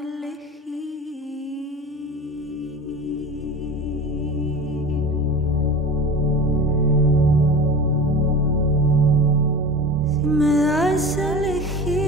elegir. Si me das a elegir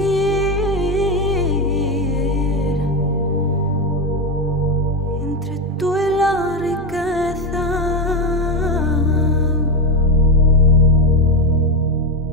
entre tú y la riqueza,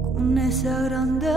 con esa grandeza.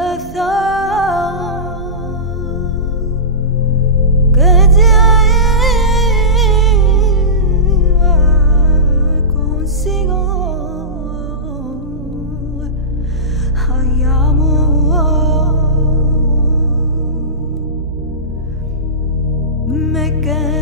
Me quedo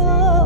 Oh.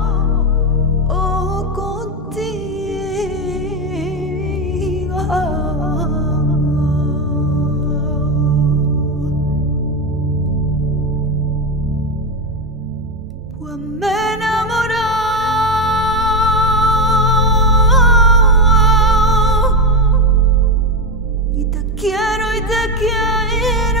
Quiero y te quiero.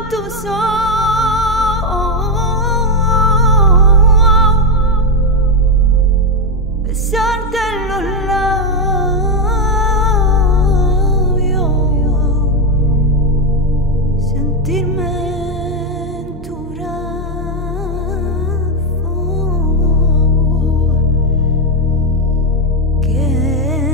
Soñar con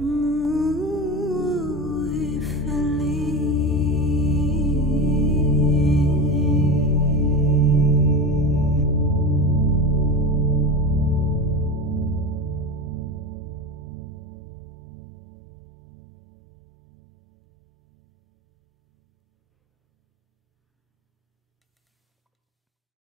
Mm.